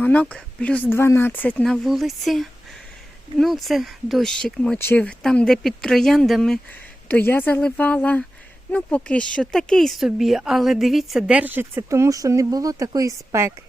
ранок, плюс 12 на вулиці. Ну, це дощик мочив. Там, де під трояндами, то я заливала. Ну, поки що такий собі, але дивіться, держиться, тому що не було такої спеки.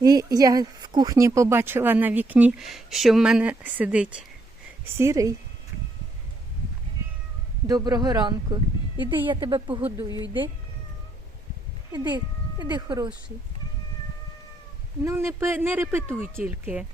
І я в кухні побачила на вікні, що в мене сидить сірий. Доброго ранку. Іди, я тебе погодую, йди. Іди, іди, хороший. Ну, не, не репетуй тільки.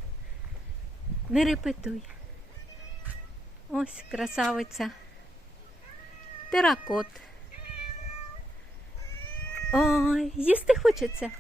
Не репетуй. Ось красавиця. Теракот. Ой, їсти хочеться.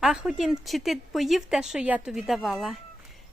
А ходім, чи ти поїв те, що я тобі давала?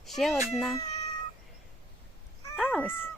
Ще одна. А ось.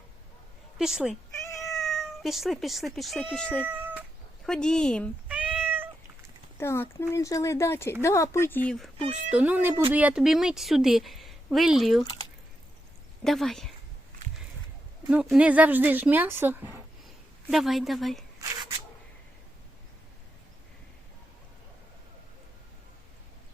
Пішли. Пішли, пішли, пішли, пішли. Ходім. Так, ну він же ледачий. Да, поїв, пусто. Ну не буду я тобі мить сюди. Вилью. Давай. Ну, не завжди ж м'ясо. Давай, давай.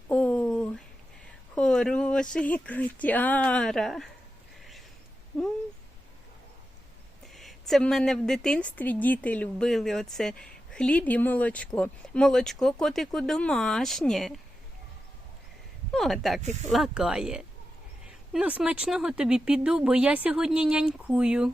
Ой, хороший котяра. Це в мене в дитинстві діти любили оце хліб і молочко. Молочко котику домашнє. О, так лакає. Ну, смачного тобі піду, бо я сьогодні нянькую.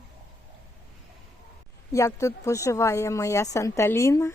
Як тут поживає моя Санталіна?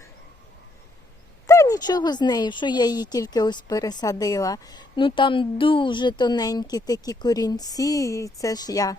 Та нічого з нею, що я її тільки ось пересадила. Ну там дуже тоненькі такі корінці, і це ж я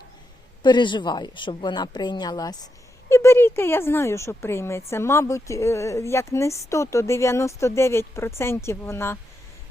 переживаю, щоб вона прийнялась. І берійка, я знаю, що прийметься. Мабуть, е, як не 100, то 99% вона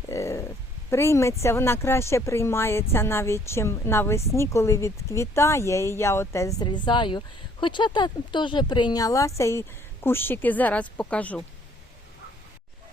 е, прийметься, вона краще приймається навіть чим навесні, коли відквітає, і я оте зрізаю. Хоча та теж прийнялася і кущики зараз покажу.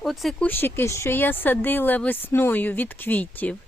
Оце кущики, що я садила весною від квітів.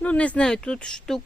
Ну, не знаю, тут штук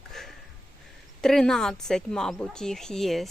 13, мабуть, їх є.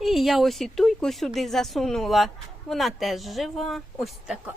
І я ось і туйку сюди засунула. Вона теж жива, ось така.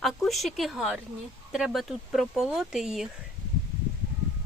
А кущики гарні. Треба тут прополоти їх.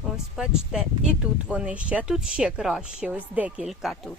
Ось, бачите, і тут вони ще, а тут ще краще, ось декілька тут.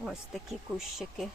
Ось такі кущики.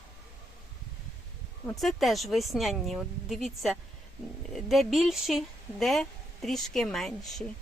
Оце теж весняні. От дивіться, де більші, де трішки менші.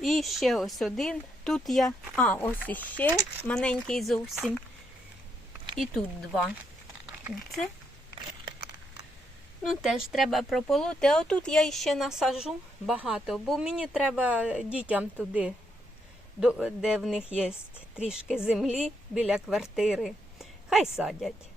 І ще ось один. Тут я, а, ось іще маленький зовсім. І тут два. Це. Ну, теж треба прополоти. А отут я ще насажу багато, бо мені треба дітям туди, де в них є трішки землі біля квартири. Хай садять.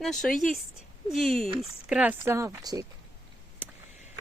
Ну що, їсть? Їсть, красавчик.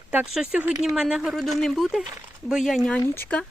Так що сьогодні в мене городу не буде, бо я нянечка.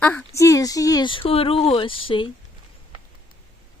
А, їж, їж, хороший.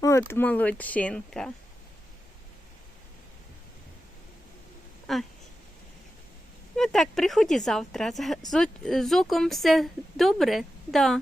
От молодчинка. Ну так, приході завтра. З, з, з оком все добре? Да.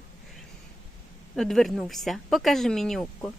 Одвернувся. Покажи мені око.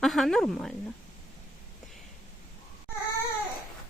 Ага, нормально.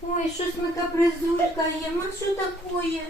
Ой, щось ми капризулькаємо. А що таке?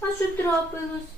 А що трапилось?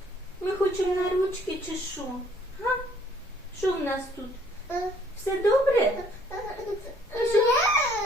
Ми хочемо на ручки чи що? Га? Що в нас тут? Все добре? Що?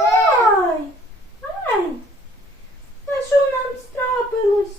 Ай! Ай! А що нам трапилось?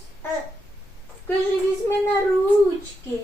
Скажи, візьми на ручки.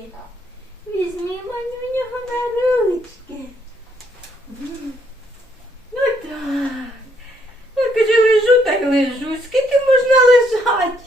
Візьми манюнього на ручки. Ну так. Я каже, лежу та й лежу. Скільки можна лежати?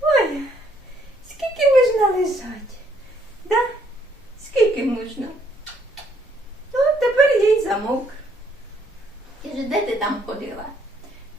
Ой, скільки можна лежати? Да? Скільки можна? Ну, тепер я й замовк. Каже, де ти там ходила?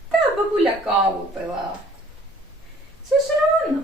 Та бабуля каву пила. Це ж рано,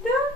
да?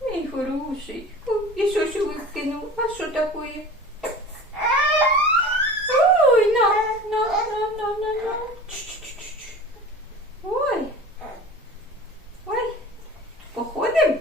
Мій хороший. І що ж викинув? А що таке? Ой, на, на, на, на, на, на. Чш-чш-чш-чш. Ой. Ой. Походим?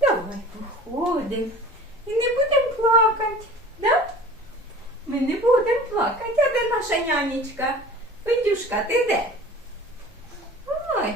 Давай походим. І не будемо плакати, да? Ми не будемо плакати. А де наша нянечка? Петюшка, ти де? Ой.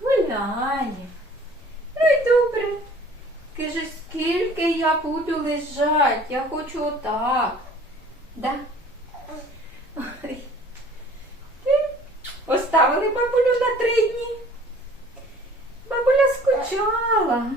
Гуляє. Ну й добре. Каже, скільки я буду лежать, я хочу отак. Да? Ой. Поставили бабулю на три дні. Бабуля скучала.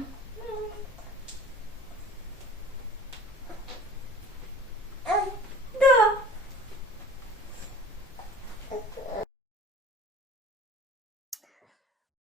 Да.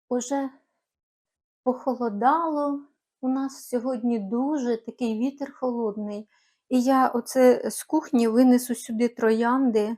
Уже похолодало. У нас сьогодні дуже такий вітер холодний. І я оце з кухні винесу сюди троянди.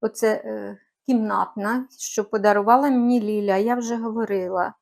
Оце е, кімнатна, що подарувала мені Ліля, я вже говорила.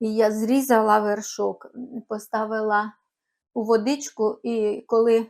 І я зрізала вершок, поставила у водичку, і коли е,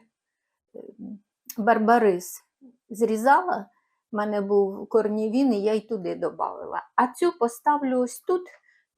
барбарис зрізала, в мене був корнівін, і я й туди додавала. А цю поставлю ось тут,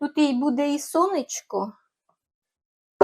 тут їй буде і сонечко,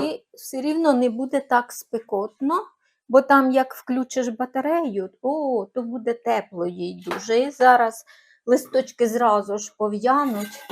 і все рівно не буде так спекотно, бо там, як включиш батарею, о, то буде тепло їй дуже. І зараз листочки зразу ж пов'януть.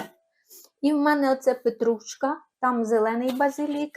І в мене оце петрушка, там зелений базилік,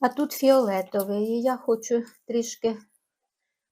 а тут фіолетовий. І я хочу трішки,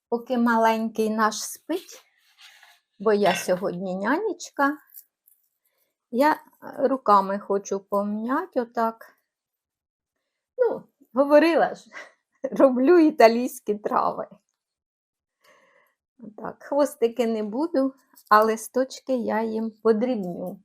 поки маленький наш спить, бо я сьогодні нянечка, я е, руками хочу пом'яти отак. Ну, говорила ж, роблю італійські трави. Так, хвостики не буду, а листочки я їм подрібню.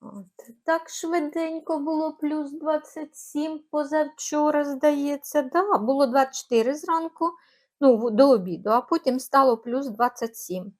От. Так швиденько було плюс 27 позавчора, здається. Да, було 24 зранку, ну, до обіду, а потім стало плюс 27.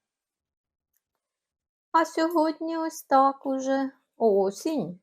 А сьогодні ось так уже осінь.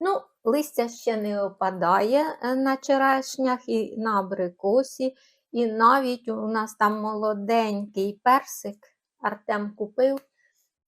Ну, листя ще не опадає е, на черешнях і на абрикосі, і навіть у нас там молоденький персик Артем купив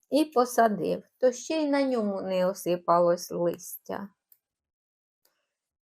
і посадив, то ще й на ньому не осипалось листя.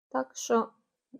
Так що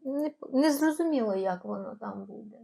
не, не зрозуміло, як воно там буде.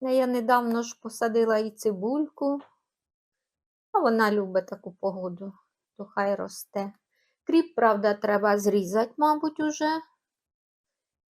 Ну, Я недавно ж посадила і цибульку, а вона любить таку погоду, то хай росте. Кріп, правда, треба зрізати, мабуть, уже.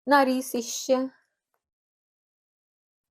Наріс іще.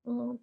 От.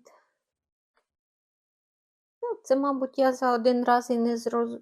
Ну, це, мабуть, я за один раз і не, зроз...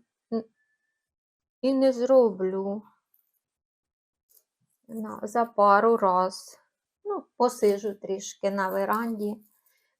і не зроблю. За пару раз. Ну, посижу трішки на веранді.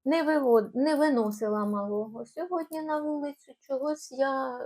Не, вивод... не виносила малого. Сьогодні на вулицю чогось я.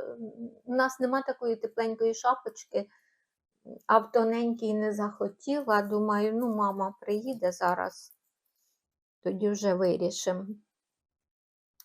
У нас нема такої тепленької шапочки, а в тоненькій не захотіла. Думаю, ну, мама приїде зараз, тоді вже вирішимо.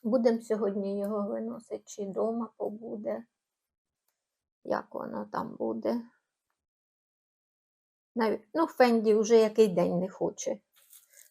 Будемо сьогодні його виносити, чи вдома побуде. Як воно там буде? Навіть, ну, Фенді вже який день не хоче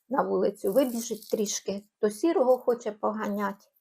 на вулицю вибіжить трішки, то сірого хоче поганять,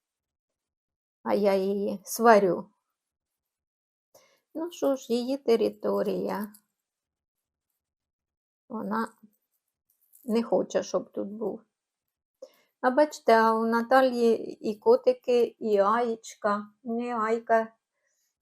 а я її сварю. Ну що ж, її територія. Вона не хоче, щоб тут був. А бачите, а у Наталії і котики, і Аєчка. Не Айка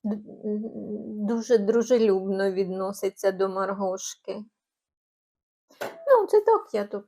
дуже дружелюбно відноситься до Маргошки. Ну, це так я тут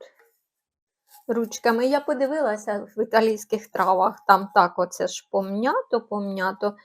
ручками. Я подивилася в італійських травах, там так оце ж пом'ято, пом'ято.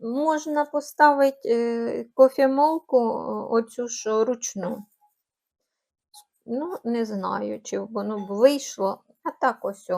Можна поставити е, кофемолку, оцю що ручну. Ну, не знаю, чи воно б вийшло. А так ось.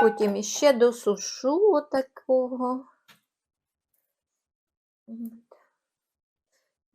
Потім іще досушу отакого.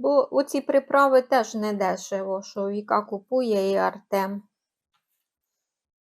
Бо оці приправи теж не дешево, що Віка купує і Артем.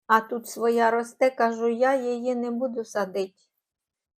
А тут своя росте, кажу, я її не буду садити.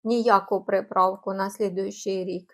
Ніяку приправку на слідуючий рік.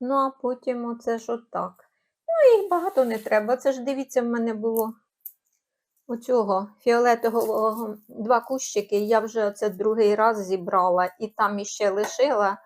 Ну, а потім оце ж отак. Ну, їх багато не треба. Це ж дивіться, в мене було оцього фіолетового два кущики. Я вже оце другий раз зібрала і там іще лишила.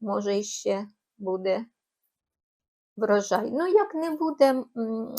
Може, іще буде врожай. Ну, як не буде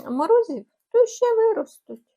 морозів, то ще виростуть.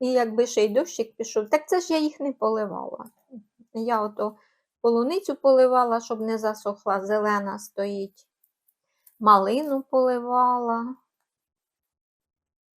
І якби ще й дощик пішов, так це ж я їх не поливала. Я ото Полуницю поливала, щоб не засохла, зелена стоїть. Малину поливала.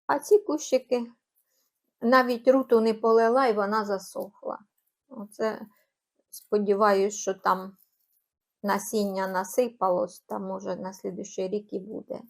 А ці кущики навіть руту не полила і вона засохла. Оце сподіваюсь, що там насіння насипалось, та може на слідущий рік і буде.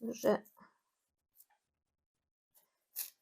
Вже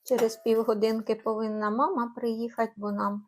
через півгодинки повинна мама приїхати, бо нам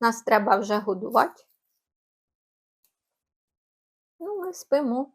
нас треба вже годувати. Ну, ми спимо.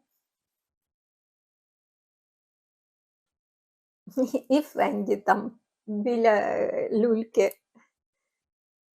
І Фенді там біля е, люльки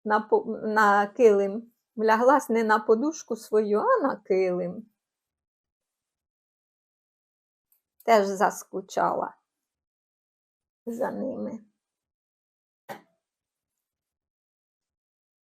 на, на килим. Вляглась не на подушку свою, а на килим. Теж заскучала за ними.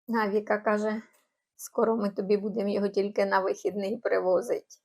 Навіка каже, скоро ми тобі будемо його тільки на вихідний привозити.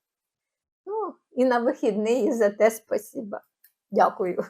Ну, і на вихідний, і за те спасіба. Дякую.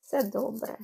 Все добре.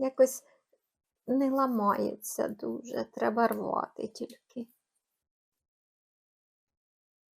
Якось не ламається дуже, треба рвати тільки.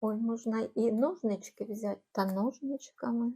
Ой, можна і ножнички взяти та ножничками.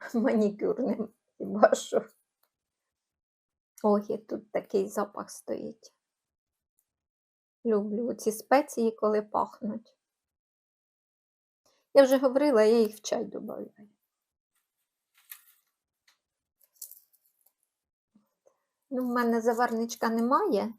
Манікюрним хіба що. Ой, тут такий запах стоїть. Люблю ці спеції, коли пахнуть. Я вже говорила, я їх в чай додаю. Ну, в мене заварничка немає,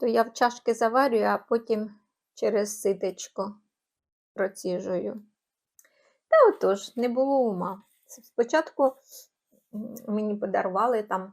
то я в чашки заварюю, а потім через ситечко проціжую. Та отож, не було ума. Спочатку мені подарували там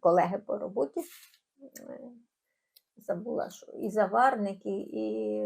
колеги по роботі. Забула, що і заварник, і,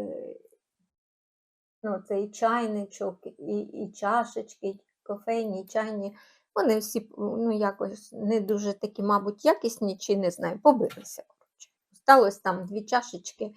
ну, цей чайничок, і, і чашечки, кофейні, чайні. Вони всі ну, якось не дуже такі, мабуть, якісні, чи не знаю, побилися. Коротше. Осталось там дві чашечки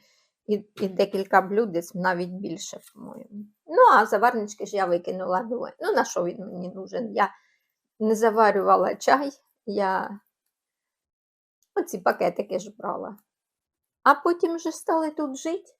і, і декілька блюдець, навіть більше, по-моєму. Ну, а заварнички ж я викинула. Думаю, ну на що він мені нужен? Я не заварювала чай, я оці пакетики ж брала. А потім вже стали тут жити.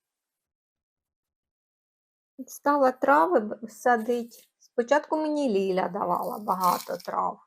Стала трави садить. Спочатку мені Ліля давала багато трав.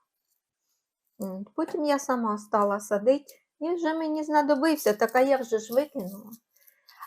Потім я сама стала садити. І вже мені знадобився, так а я вже ж викинула.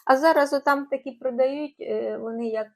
А зараз отам такі продають, е, вони як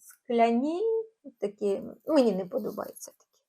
скляні, такі, мені не подобаються такі.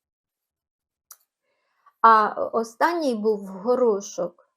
А останній був горошок,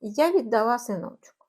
я віддала синочку.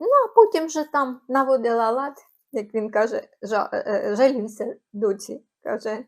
Ну, а потім вже там наводила лад, як він каже, жа- е, жалівся доці. Каже,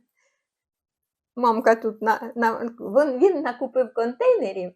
мамка тут на, на, він, він накупив контейнерів,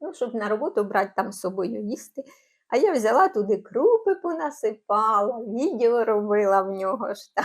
ну, щоб на роботу брати там з собою їсти. А я взяла туди крупи понасипала, відео робила в нього ж там.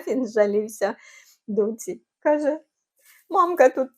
Він жалівся доці. Каже, мамка тут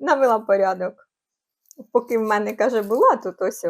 навела порядок. Поки в мене, каже, була тут ось.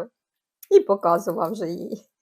І показував же їй.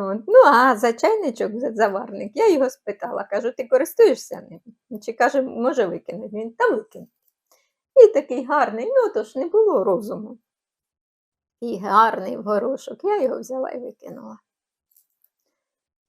От. Ну, а за чайничок, за заварник, я його спитала, кажу, ти користуєшся ним? Чи каже, може викинути? Він та викине. І такий гарний, ну то ж не було розуму. І гарний в горошок. Я його взяла і викинула.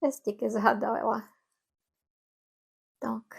Я стільки згадала. Так.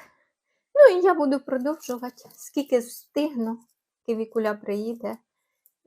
Ну і я буду продовжувати, скільки встигну, поки Вікуля приїде.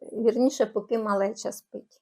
Вірніше, поки малеча спить.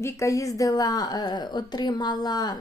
Віка їздила, е, отримала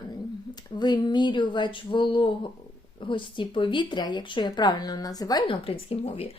вимірювач вологості повітря, якщо я правильно називаю на українській мові,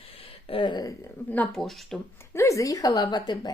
е, на пошту. Ну і заїхала в АТБ.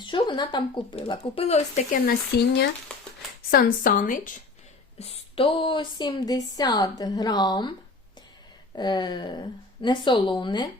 Що вона там купила? Купила ось таке насіння Сансанич 170 грам, е, несолоне.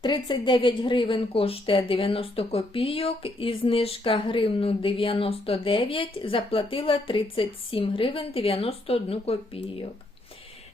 39 гривень коштує 90 копійок, і знижка гривну 99, заплатила 37 гривень 91 копійок.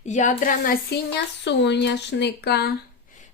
Ядра насіння соняшника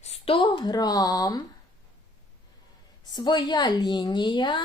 100 грам, своя лінія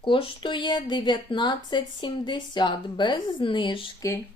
коштує 19,70 без знижки.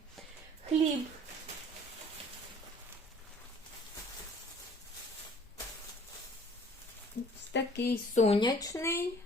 Хліб. Такий сонячний.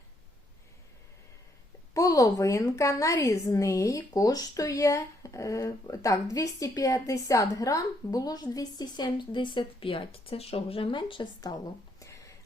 Половинка нарізний коштує е, так, 250 грам, було ж 275. Це що, вже менше стало?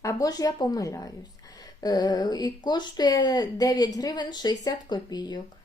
Або ж я помиляюсь. Е, і коштує 9 гривень 60 копійок.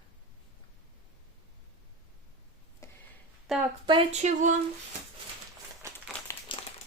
Так, печиво.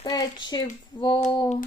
Печиво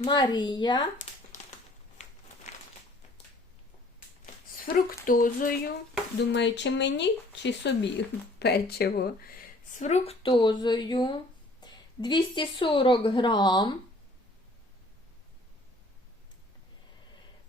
Марія. З фруктозою. Думаю, чи мені, чи собі печиво. З фруктозою. 240 грам.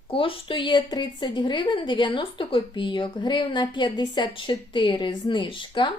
Коштує 30 гривень 90 копійок. Гривна 54 знижка.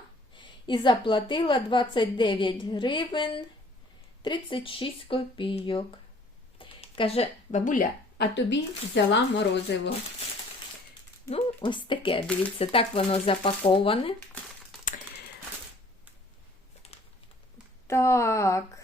І заплатила 29 гривень 36 копійок. Каже, бабуля, а тобі взяла морозиво. Ну, ось таке, дивіться, так воно запаковане. Так.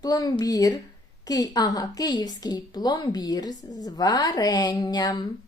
Пломбір. Ки... Ага, київський пломбір з варенням.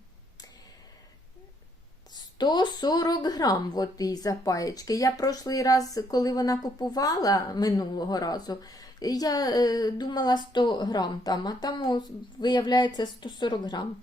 140 грам от і запаєчки. Я прошлий раз, коли вона купувала минулого разу, я е, думала 100 грам там, а там виявляється 140 грам.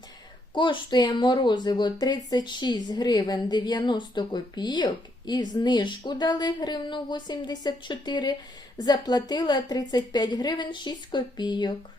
Коштує морозиво 36 гривень 90 копійок і знижку дали гривну 84, заплатила 35 гривень 6 копійок.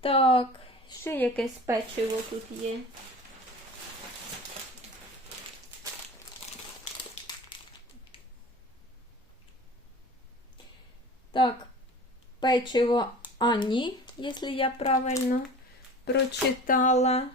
Так, ще якесь печиво тут є. Так, печиво Ані, якщо я правильно прочитала.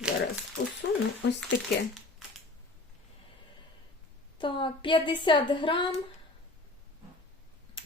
Зараз посуну ось таке. Так, 50 грам.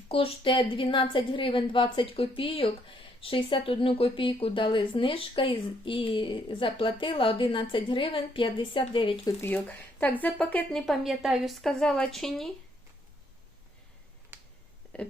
Коштує 12 гривень 20 копійок. 61 копійку дали знижка і, і заплатила 11 гривень 59 копійок. Так, за пакет не пам'ятаю, сказала чи ні.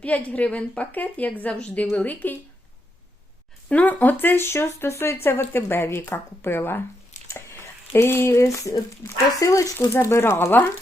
5 гривень пакет, як завжди, великий. Ну, оце що стосується ВТБ, Віка купила. І посилочку забирала.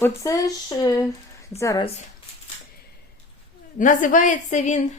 Оце ж е, зараз. Називається він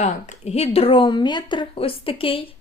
так, гідрометр ось такий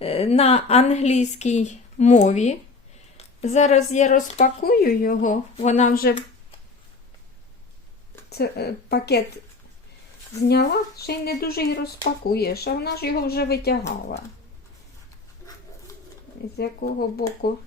е, на англійській мові. Зараз я розпакую його, вона вже це, е, пакет зняла, ще й не дуже й розпакуєш, а вона ж його вже витягала. З якого боку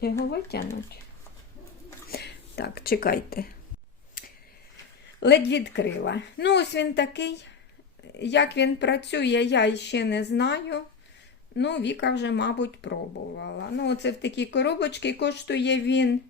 його витягнуть? Так, чекайте. Ледь відкрила. Ну, ось він такий. Як він працює, я ще не знаю. Ну, Віка вже, мабуть, пробувала. Ну, оце в такій коробочці коштує він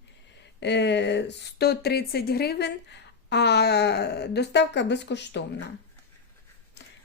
е, 130 гривень, а доставка безкоштовна.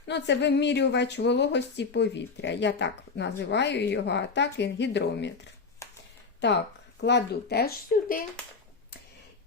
Ну, це вимірювач вологості повітря. Я так називаю його, а так він гідрометр. Так, кладу теж сюди.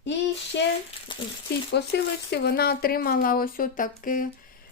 І ще в цій посилочці вона отримала ось отаке,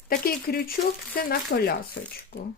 такий крючок, це на колясочку.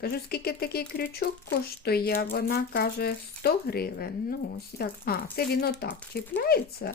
Кажу, скільки такий крючок коштує? Вона каже 100 гривень. Ну, ось як. А, це він отак чіпляється.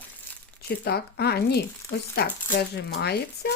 Чи так? А, ні, ось так зажимається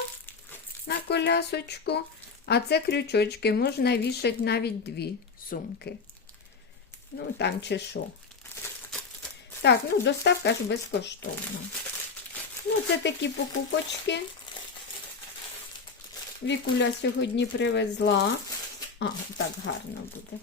на колясочку. А це крючочки можна вішати навіть дві сумки. Ну, там чи що. Так, ну доставка ж безкоштовна. Ну, це такі покупочки. Вікуля сьогодні привезла. А, так гарно буде.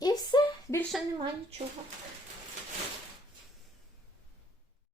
І все, більше нема нічого.